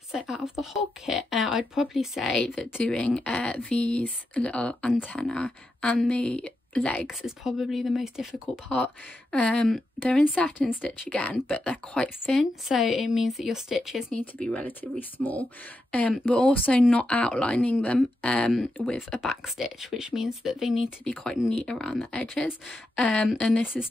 So out of the whole kit, uh, I'd probably say that doing uh, these little antenna and the legs is probably the most difficult part. Um, they're in satin stitch again, but they're quite thin, so it means that your stitches need to be relatively small. Um, we're also not outlining them um, with a back stitch, which means that they need to be quite neat around the edges. Um, and this is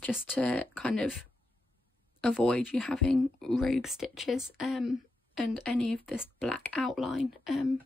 just to kind of avoid you having rogue stitches um, and any of this black outline um,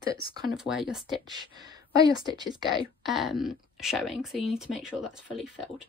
that's kind of where your stitch where your stitches go um, showing so you need to make sure that's fully filled.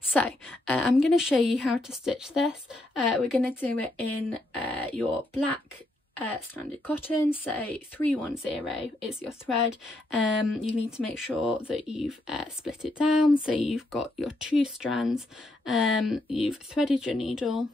So uh, I'm going to show you how to stitch this. Uh, we're going to do it in uh, your black uh, standard cotton, so 310 is your thread. Um, you need to make sure that you've uh, split it down, so you've got your two strands, um, you've threaded your needle,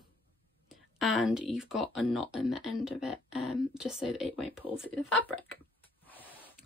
and you've got a knot in the end of it, um, just so that it won't pull through the fabric.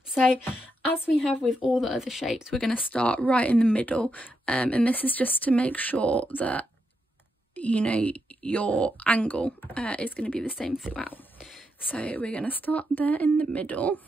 So as we have with all the other shapes, we're going to start right in the middle. Um, and this is just to make sure that, you know, your angle uh, is going to be the same throughout. So we're going to start there in the middle.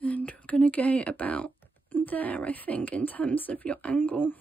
And we're going to go about there, I think, in terms of your angle.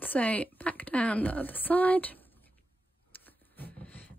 So back down the other side.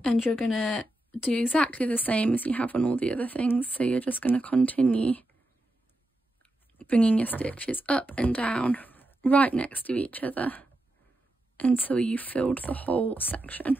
And you're going to do exactly the same as you have on all the other things. So you're just going to continue bringing your stitches up and down right next to each other until you've filled the whole section.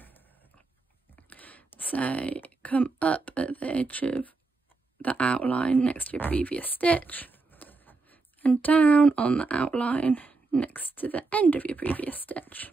So come up at the edge of the outline next to your previous stitch and down on the outline next to the end of your previous stitch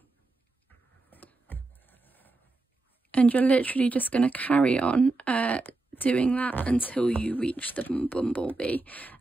and you're literally just going to carry on uh, doing that until you reach the bumblebee.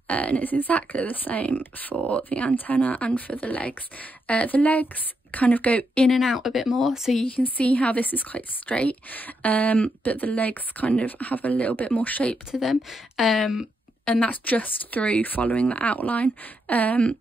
Uh, and it's exactly the same for the antenna and for the legs. Uh, the legs kind of go in and out a bit more so you can see how this is quite straight. Um, but the legs kind of have a little bit more shape to them. Um, and that's just through following the outline. Um,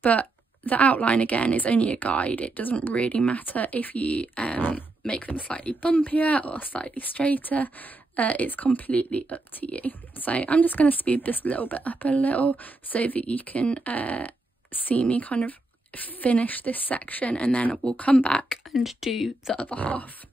but the outline again is only a guide. It doesn't really matter if you um, make them slightly bumpier or slightly straighter. Uh, it's completely up to you. So I'm just going to speed this little bit up a little so that you can uh, see me kind of finish this section and then we'll come back and do the other half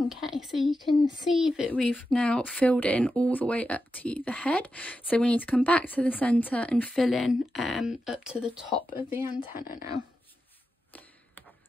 Okay, so you can see that we've now filled in all the way up to the head. So we need to come back to the centre and fill in um, up to the top of the antenna now.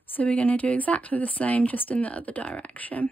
So we're going to do exactly the same, just in the other direction.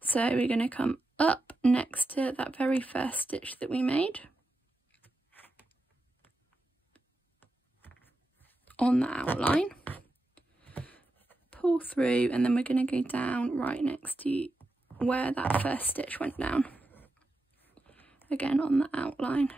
So we're going to come up next to that very first stitch that we made. On the outline pull through and then we're going to go down right next to where that first stitch went down. Again on the outline.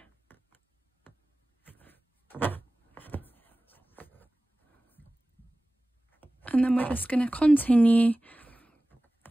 And then we're just going to continue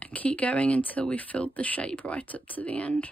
and keep going until we've filled the shape right up to the end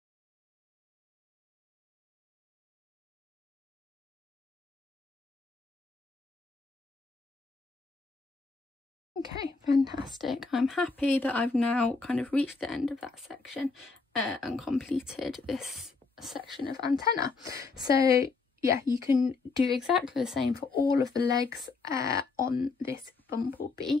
Okay, fantastic. I'm happy that I've now kind of reached the end of that section uh, and completed this section of antenna. So yeah, you can do exactly the same for all of the legs uh, on this bumblebee.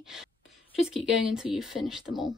Just keep going until you've finished them all.